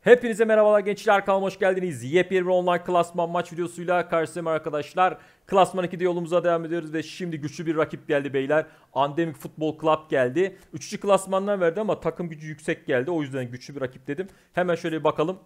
Hepinize merhabalar gençler kanalıma hoş geldiniz. Yepyeni bir online klasman maç videosuyla karşınızdayım arkadaşlar. Klasman 2'de yolumuza devam ediyoruz ve şimdi güçlü bir rakip geldi beyler. Andemic Football Club geldi. Üçüncü klasmandan verdi ama takım gücü yüksek geldi. O yüzden güçlü bir rakip dedim. Hemen şöyle bir bakalım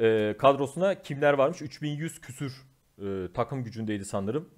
ee, kadrosuna kimler varmış. 3100 küsür e, takım gücündeydi sanırım.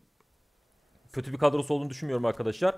Kötü bir kadrosu olduğunu düşünmüyorum arkadaşlar.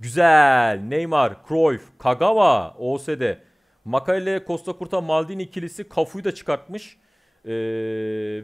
Güzel. Neymar, Cruyff, Kagawa, OSD. Makale, Costa Curta, Maldini ikilisi Kafu'yu da çıkartmış. Ee,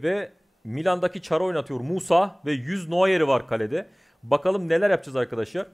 ve Milan'daki Çar'ı oynatıyor Musa ve 100 Neuer'i var kalede. Bakalım neler yapacağız arkadaşlar.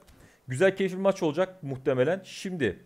Güzel keyifli maç olacak muhtemelen. Şimdi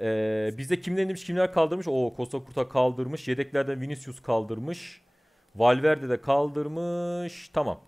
ee, bizde kimler inmiş kimler kaldırmış? O Costa Curta kaldırmış. Yedeklerden Vinicius kaldırmış. Valverde de kaldırmış. Tamam.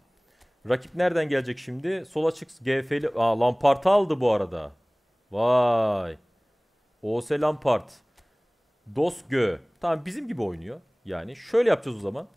Rakip nereden gelecek şimdi? Sol açık GF'li. Aa Lampard'ı aldı bu arada. Vay. OS Lampard. Dosgö. Tamam bizim gibi oynuyor. Yani şöyle yapacağız o zaman.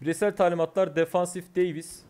Bireysel talimatlar defansif Davis.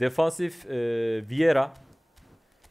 Defansif e, Vieira.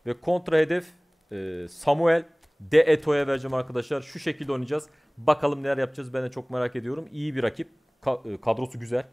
Ve kontra hedef e, Samuel De Eto'ya vereceğim arkadaşlar. Şu şekilde oynayacağız. Bakalım neler yapacağız ben de çok merak ediyorum. İyi bir rakip. Ka- e, kadrosu güzel.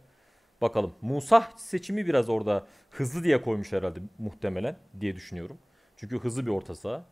Bakalım. Musa seçimi biraz orada hızlı diye koymuş herhalde muhtemelen diye düşünüyorum. Çünkü hızlı bir orta saha.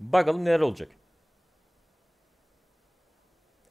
Bakalım neler olacak.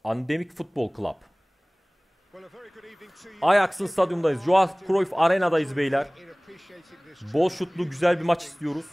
Andemic Football Club. Ajax'ın stadyumdayız. Johan Cruyff Arena'dayız beyler. Bol şutlu güzel bir maç istiyoruz.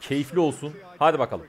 Keyifli olsun. Hadi bakalım.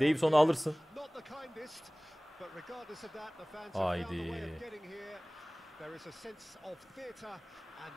Davison alırsın. Haydi.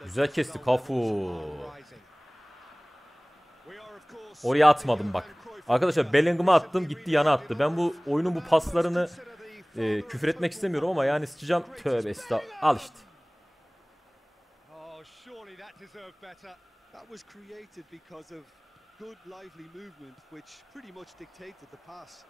Güzel kesti Kafu. Oraya atmadım bak. Arkadaşlar Bellingham'a attım gitti yana attı. Ben bu oyunun bu paslarını e, küfür etmek istemiyorum ama yani sıçacağım. Tövbe estağfurullah. Al işte. That was created because of good lively movement which pretty much dictated the pass.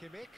Kimmich,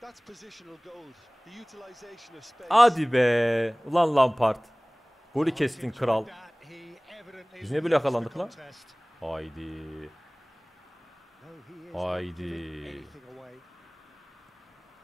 that's positional gold. The utilization of space. Hadi be. Ulan Lampard. Golü kestin kral. Biz niye böyle yakalandık lan? Haydi. Haydi.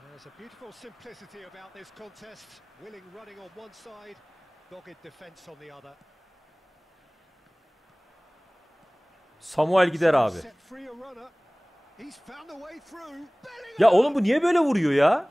There's a beautiful simplicity about this contest. Willing running on one side, dogged defence on the other. Samuel gider abi. Ya oğlum bu niye böyle vuruyor ya?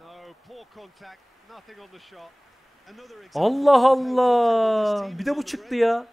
Allah Allah. Bir de bu çıktı ya.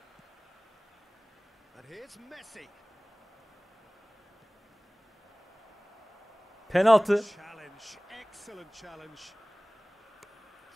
Penaltı.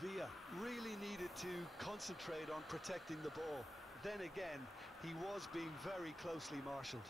Villa really needed to concentrate on protecting the ball. Then again, he was being very closely marshaled.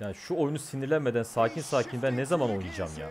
Yani şu oyunu sinirlenmeden sakin sakin ben ne zaman oynayacağım ya?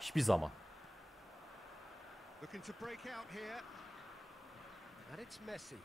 Hiçbir zaman. Looking to break out here. And it's Messi.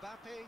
Mbappe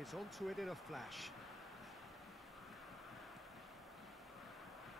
is onto it in a flash.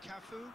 Cafu.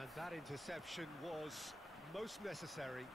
And that interception was most necessary.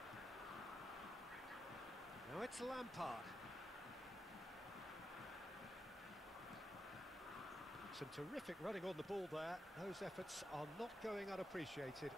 Now it's Lampard. Some terrific running on the ball there. Those efforts are not going unappreciated.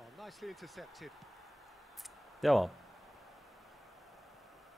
Oh, nicely intercepted. Devam.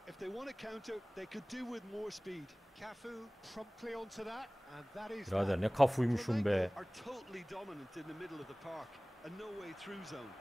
If they want to counter, they could do with more speed. Cafu promptly onto that, and that is Birader ne kafuymuşum be. Are totally dominant in the middle of the park. A no way through zone.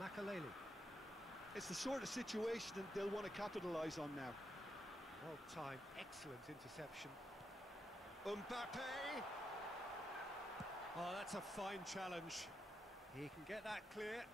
Makaleli. It's the sort of situation that they'll want to capitalise on now. Well timed, excellent interception. Mbappe. Oh, that's a fine challenge. He can get that clear.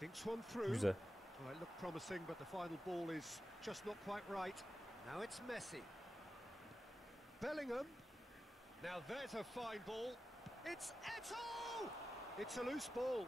Thinks one through. Güzel. Well, it looked promising, but the final ball is just not quite right. Now it's Messi. Bellingham. Now there's a fine ball. It's Eto'o! It's a loose ball.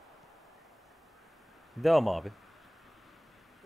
Devam abi.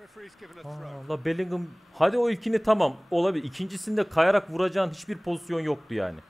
Referee's given a throw. Aa, la Bellingham hadi o ilkini tamam olabilir. İkincisinde kayarak vuracağın hiçbir pozisyon yoktu yani.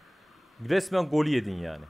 Resmen golü yedin yani.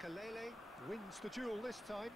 Makalele wins the duel this time.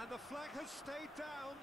And the flag has stayed down.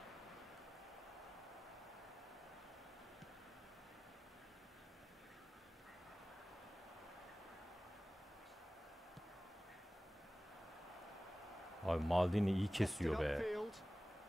Abi Maldini iyi kesiyor be.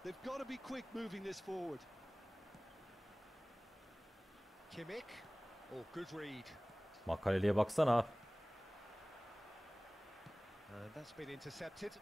They've got to be quick moving this forward. Kimmich. Oh, good read. Makaleli'ye baksana. And that's been intercepted.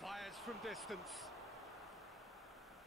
Fires from distance.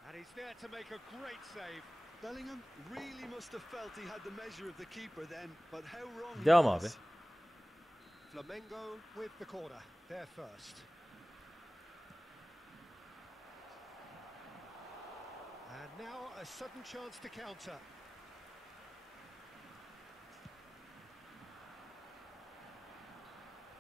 And he's there to make a great save. Bellingham really must have felt he had the measure of the keeper then, but how wrong he Devam was. abi. Flamengo with the corner. There first. And now a sudden chance to counter.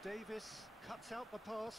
Davis cuts out the pass.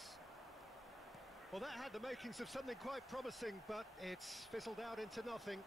Well, that had the makings of something quite promising, but it's fizzled out into nothing.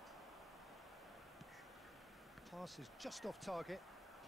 Pass is just off target.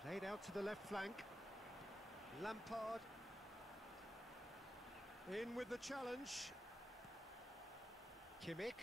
Played out to the left flank. Lampard. In with the challenge. Kimmich.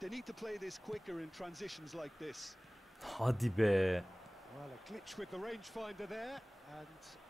They need to play this quicker in transitions like this. Hadi be. Well, a glitch with the rangefinder there, and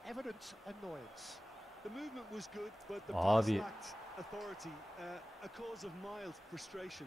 evident annoyance. The movement was good, but the Abi. pass lacked authority, uh, a cause of mild frustration.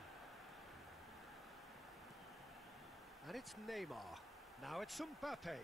And it's Neymar. Now it's Mbappe.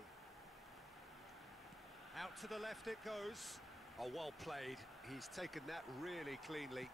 Out to the left it goes. Oh, well played. He's taken that really cleanly.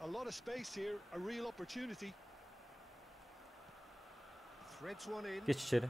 A lot of space here, a real opportunity. Threads one in. Geç içeri.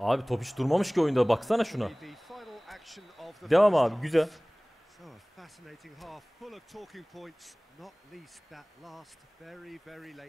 Abi top hiç durmamış ki oyunda baksana şuna. Devam abi güzel.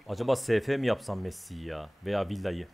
Acaba. SF mi yapsam Messi'yi ya veya Villa'yı?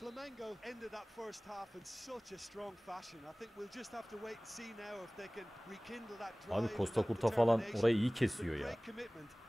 Flamengo ended that first half in such a strong fashion. I think we'll just have to wait and see now if they can rekindle that drive. Abi Costa Kurta falan orayı iyi kesiyor ya.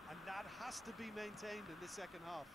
And that has to be maintained in the second half.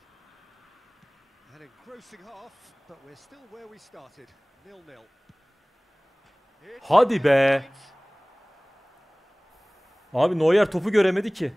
An engrossing half, but we're still where we started, nil nil. It's Hadi be. Abi Neuer topu göremedi ki.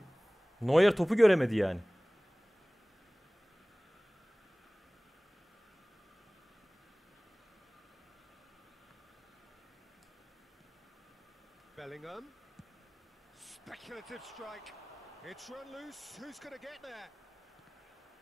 Neuer topu göremedi yani. Bellingham. Speculative strike. It's run loose. Who's going to get there?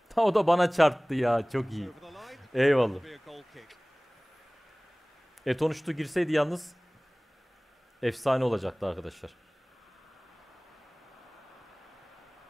O da bana çarptı ya çok iyi. Eyvallah. Eton uçtu girseydi yalnız efsane olacaktı arkadaşlar.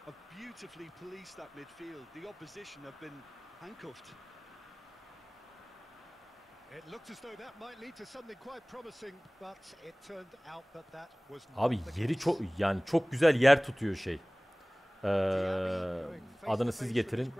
Have beautifully policed that midfield. The opposition have been handcuffed. It looked as though that might lead to something quite promising, but it turned out that that was not Abi yeri çok yani çok güzel yer tutuyor şey. Ee, adını siz getirin.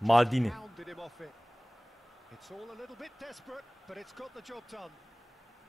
Maldini.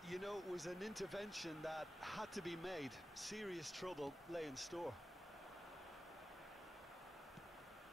You know, it was an intervention that had to be made. Serious trouble lay in store.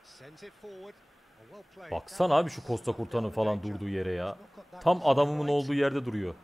Sends it forward. Baksana abi şu Costa Kurta'nın falan durduğu yere ya. Tam adamımın olduğu yerde duruyor.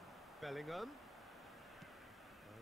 Bellingham. Oh, he's gonna be disappointed.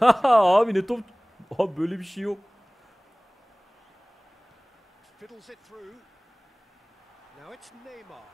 Abi ne top... Abi böyle bir şey yok. Fiddles it through. Now it's Neymar.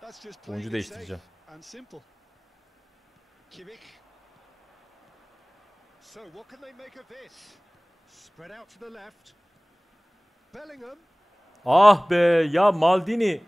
That's just playing Oyuncu değiştireceğim. and simple. Kimmich. So what can they make of this? Spread out to the left. Bellingham. Ah be ya Maldini.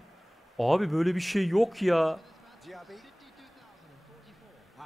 Abi böyle bir şey yok ya. Diaby.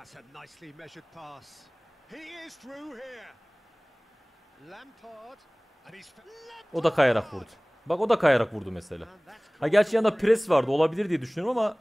That's a nicely measured pass. He is through here. Lampard. And he's O da kayarak vurdu. Bak o da kayarak vurdu mesela. Ha gerçi yanında pres vardı olabilir diye düşünüyorum ama.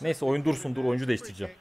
Neyse oyun dursun dur oyuncu değiştireceğim.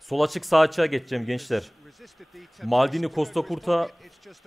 Sol açık sağ açığa geçeceğim gençler. Maldini, Costa Curta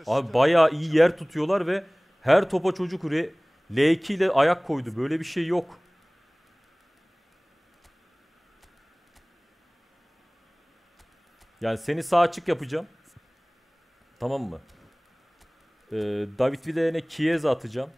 Abi bayağı iyi yer tutuyorlar ve her topa çocuk re L2 ile ayak koydu. Böyle bir şey yok. Yani seni sağ açık yapacağım. Tamam mı? Ee, David Villa'ya Chiesa atacağım.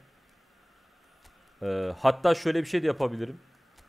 Ee, hatta şöyle bir şey de yapabilirim.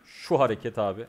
Şu hareket abi.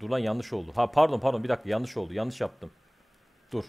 Dur lan yanlış oldu. Ha pardon pardon bir dakika yanlış oldu. Yanlış yaptım. Dur.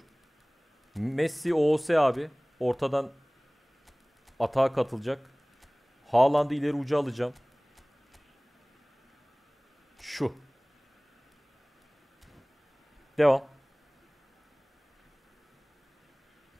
Messi OOS abi. Ortadan atağa katılacak. Haaland'ı ileri uca alacağım. Şu. Devam.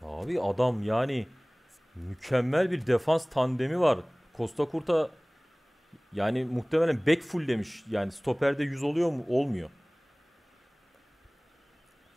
Abi adam yani mükemmel bir defans tandemi var. Costa Curta yani muhtemelen back full demiş. Yani stoperde 100 oluyor mu? Olmuyor.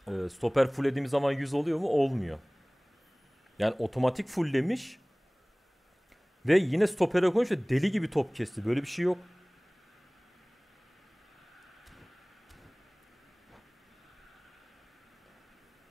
Ee, stoper fulllediğimiz zaman 100 oluyor mu? Olmuyor. Yani otomatik fulllemiş. Ve yine stopere koymuş deli gibi top kesti. Böyle bir şey yok.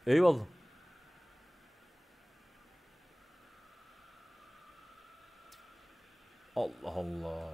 Eyvallah. Allah Allah.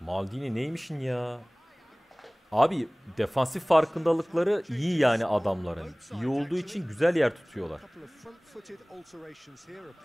Maldini neymişin ya? Abi defansif farkındalıkları iyi yani adamların. İyi olduğu için güzel yer tutuyorlar.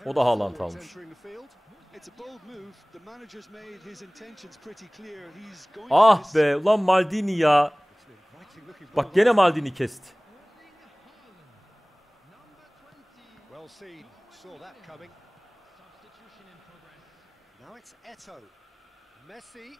O da Haaland almış. Ah be ulan Maldini ya. Bak gene Maldini kesti. Now it's Eto. Messi.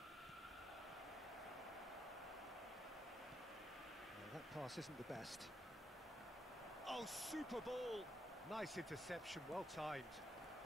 Well, that pass isn't the best. Oh, super ball. Nice interception, well timed.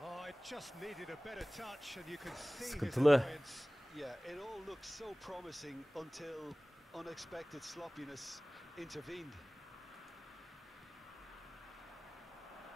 Oh, it just needed a better touch, and you can see his Sıkıntılı. annoyance. Yeah, it all looked so promising until unexpected sloppiness intervened.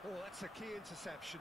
Oh, that's a key interception.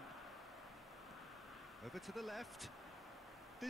Over to the left.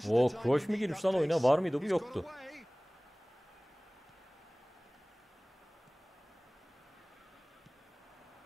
O you mu girmiş lan oyuna? Var mıydı bu? Yoktu.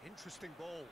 Interesting ball.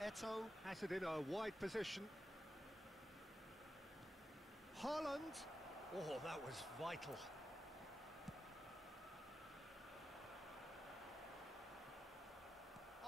Eto has it in a wide position. Haaland. Oh, that was vital.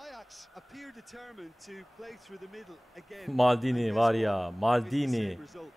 Ajax appear determined to play through the middle again. Maldini var ya, Maldini. same result.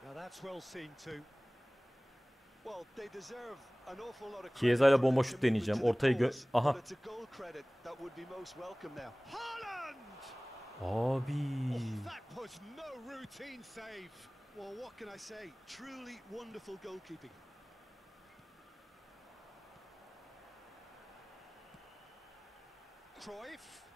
Now that's well seen too. Well, they deserve an awful lot of Chiesa credit ile bomba şut deneyeceğim. Ortayı gö- Aha. but it's a goal credit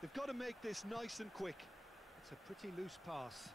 They've got to make this nice and quick. It's a pretty loose pass.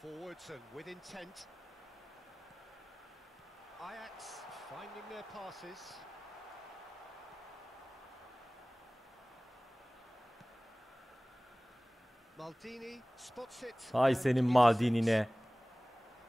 Forwards and with intent. Ajax finding their passes. Maldini spots it. Hay and senin intercepts. Maldini'ne.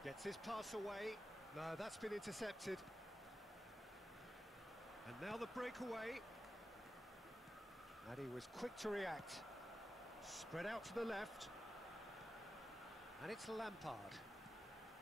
Gets his pass away. No, that's been intercepted. And now the breakaway. And he was quick to react. Spread out to the left. And it's Lampard.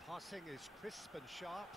Passing is crisp and sharp.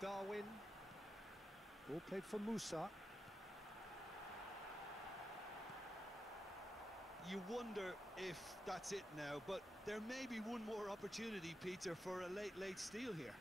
Darwin. Ball played for Musa. You wonder if that's it now, but there may be one more opportunity, Peter, for a late, late steal here.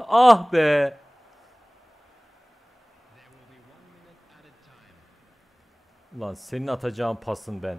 Ah be. Ulan senin atacağın pasın ben.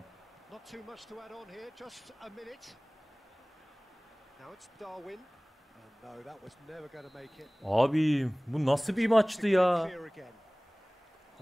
Not too much to add on here, just a minute. Now it's Darwin. And no, that was never going to make it. Abi bu nasıl bir maçtı ya?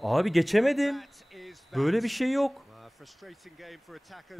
Abi geçemedim. Böyle bir şey yok.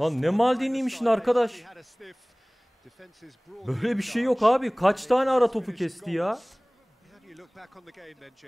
Lan ne start, arkadaş. Böyle bir şey yok abi. Kaç tane ara topu kesti ya?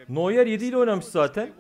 Neuer 7 ile oynamış zaten.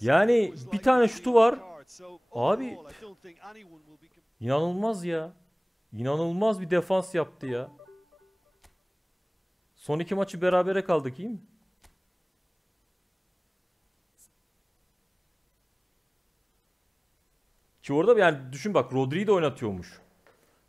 Yani bir tane şutu var. Abi inanılmaz ya. İnanılmaz bir defans yaptı ya. Son iki maçı berabere kaldık iyi mi? Ki orada yani düşün bak Rodri'yi de oynatıyormuş.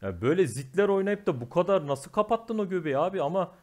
Ya böyle zitler oynayıp da bu kadar nasıl kapattın o göbeği abi ama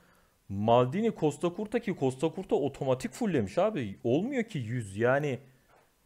Maldini Costa Curta ki Costa Curta otomatik fulllemiş abi. Olmuyor ki 100 yani.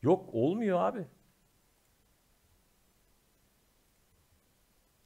Yok olmuyor abi.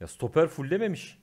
Ya stoper fulllememiş.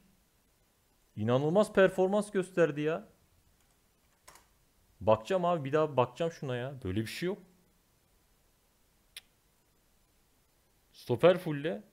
İnanılmaz performans gösterdi ya. Bakacağım abi bir daha bakacağım şuna ya. Böyle bir şey yok. Stoper fulle.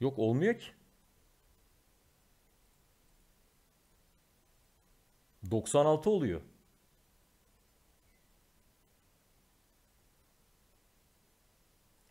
Yok olmuyor ki. 96 oluyor.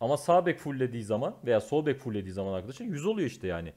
Ama sağ bek fulllediği zaman veya sol bek fulllediği zaman arkadaşlar 100 oluyor işte yani.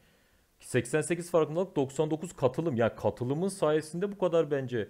88 farkındalık 99 katılım. Yani katılımın sayesinde bu kadar bence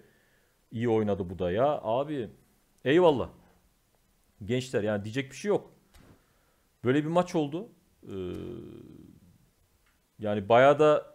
iyi oynadı bu da ya. Abi eyvallah. Gençler yani diyecek bir şey yok. Böyle bir maç oldu. Ee, yani bayağı da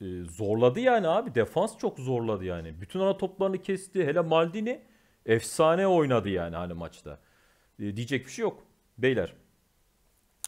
e, zorladı yani abi. Defans çok zorladı yani. Bütün ana toplarını kesti. Hele Maldini efsane oynadı yani hani maçta. E, diyecek bir şey yok. Beyler.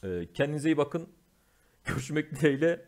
e, kendinize iyi bakın. Görüşmek dileğiyle.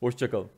Hoşçakalın.